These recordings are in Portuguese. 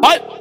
Bye.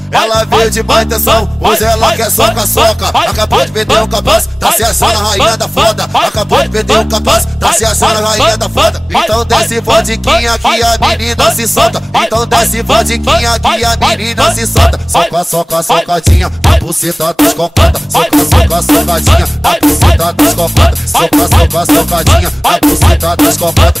Ela veio de má intenção, hoje ela quer soca, soca Acabou de vender o capaz, tá se achando a rainha da foda. Acabou de vender o capaz, tá se achando a rainha da foda. Então desce vodiquinha que a menina se solta. Então desce vodiquinha que a menina se solta. Soca, soca, socadinha, a buceta descocada Soca, soca, socadinha, a buceta descocada Soca, soca, socadinha, a buceta descocada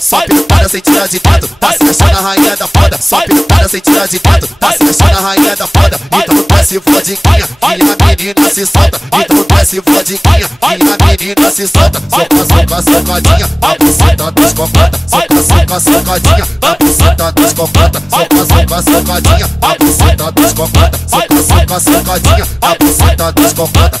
Só pitada sem tirar de dentro, tá se achando a rainha da foda. Só para sem tirar de dentro, tá se achando a rainha da foda. Então desce vodiquinha que a menina se solta. Então desce vodiquinha que a menina se solta. Soca, soca, socadinha, a buceta dos cocota. Soca, soca, socadinha, a buceta dos cocota. Soca, soca, socadinha, a buceta dos cocota. Soca, soca, socadinha, a buceta dos cocota.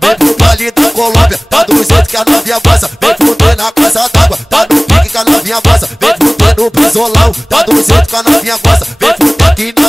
Vem pro baile da Colômbia, tá do jeito que a novinha gosta. Vem fuder na casa d'água, tá do pique que a novinha gosta. Vem fuder no brisolão, tá do jeito que a novinha gosta. Vem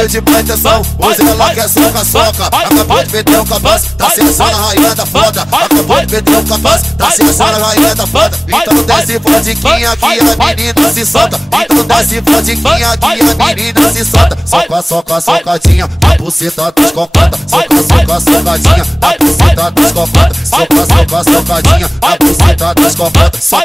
Veio de má intenção, hoje ela quer soca-soca. Acabou de perder o capaz, tá se achando a rainha da foda. Acabou de perder o capaz, tá se achando a rainha da foda. Então desce vodiquinha que a menina se solta. Então desce vodiquinha que a menina se solta. Soca, soca, socadinha, a buceta dos cocota. Soca, soca, socadinha, a buceta dos cocota. Soca, soca, socadinha, a buceta dos cocota. Só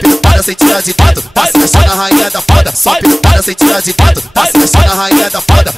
pintada sem tirar de dentro, tá se achando a rainha da foda. Só pintada sem tirar de dentro, tá se achando a rainha da foda.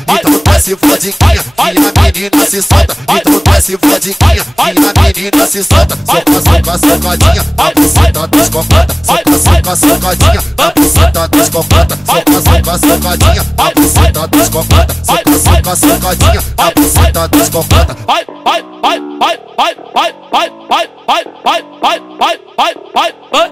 Então desce vodiquinha que a menina se solta. Então desce vodiquinha que a menina se solta. Soca, soca, socadinha, a buceta dos cocota. Soca, soca, socadinha, a buceta dos cocota. Soca, soca, socadinha, a buceta dos cocota. Soca, soca, socadinha, a buceta dos cocota. vai, vai, vai, vai, vai, vai, vai, vai, vai, vai, vai, vai, vai, vai,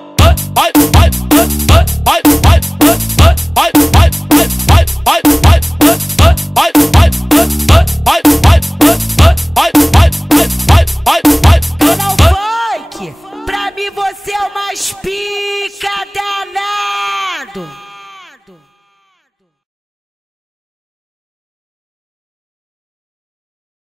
Canal Funk, pra mim você é o mais pica danado.